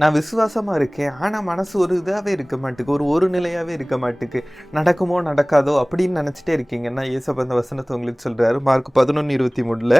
நான் விசுவாசமாக இருக்கேன் ஆனால் மனசு ஒரு இதாகவே இருக்க மாட்டுக்கு ஒரு ஒரு நிலையாகவே இருக்க மாட்டுக்கு. நடக்குமோ நடக்காதோ அப்படின்னு நினச்சிட்டே இருக்கீங்கன்னா ஏசப்ப அந்த வசனத்தை உங்களுக்கு சொல்கிறாரு மார்க் பதினொன்று இருபத்தி மூணில்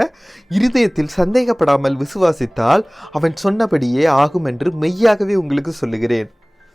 இருதயத்தில் சந்தேகப்படாமல் விசுவாசித்தால் அவன் சொன்னபடியே ஆகும் என்று மெய்யாகவே உங்களுக்கு சொல்லுகிறேன்.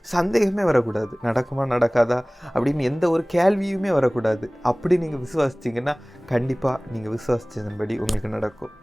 சந்தேகமே வரக்கூடாது. நடக்குமா நடக்காதா அப்படின்னு எந்த ஒரு கேள்வியுமே வரக்கூடாது. அப்படி நீங்கள் விசுவாசிச்சிங்கன்னா கண்டிப்பாக நீங்கள் விசுவாசிச்சதன்படி உங்களுக்கு நடக்கும்.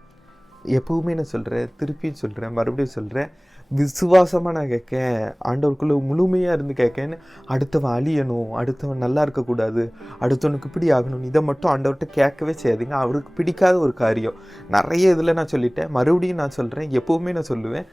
எப்பவுமே நான் சொல்கிறேன் திருப்பியும் சொல்கிறேன் மறுபடியும் சொல்கிறேன் விசுவாசமாக நான் கேட்கேன். ஆண்டவருக்குள்ளே முழுமையாக இருந்து கேட்கேன்னு அடுத்தவன் அழியணும் அடுத்தவன் நல்லா இருக்கக்கூடாது அடுத்தவனுக்கு இப்படி ஆகணும் இதை மட்டும் ஆண்டவர்கிட்ட கேட்கவே செய்யாதீங்க. அவருக்கு பிடிக்காத ஒரு காரியம். நிறைய இதில் நான் சொல்லிட்டேன். மறுபடியும் நான் சொல்கிறேன் எப்போவுமே நான் சொல்லுவேன்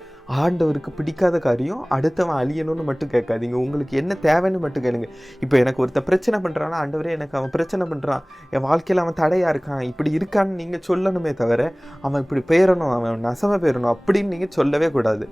ஆண்டவருக்கு பிடிக்காத காரியம் அடுத்தவன் அழியணும்னு மட்டும் கேட்காதீங்க. உங்களுக்கு என்ன தேவைன்னு மட்டும் கேளுங்க. இப்போ எனக்கு ஒருத்தன் பிரச்சனை பண்ணுறான்னா ஆண்டவரே எனக்கு அவன் பிரச்சனை பண்ணுறான் என் வாழ்க்கையில் அவன் தடையாக இருக்கான். இப்படி இருக்கான்னு நீங்கள் சொல்லணுமே தவிர அவன் இப்படி பெயரணும் அவன் நசமாக பெயரணும் அப்படின்னு நீங்கள் சொல்லவே கூடாது.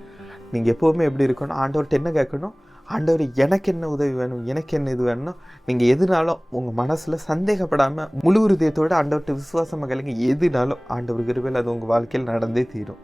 நீங்கள் எப்போவுமே எப்படி இருக்கணும்? ஆண்டவர்கிட்ட என்ன கேட்கணும்? ஆண்டவர் எனக்கு என்ன உதவி வேணும்? எனக்கு என்ன இது வேணும் நீங்கள் எதுனாலும் உங்கள் மனசில் சந்தேகப்படாமல் முழு ஹிருதயத்தோட ஆண்டவர்கிட்ட விசுவாசமாக கேளுங்க. எதுனாலும் ஆண்டவர் கிருபையில் அது உங்கள் வாழ்க்கையில் நடந்தே தீரும்.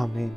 ஆமென்.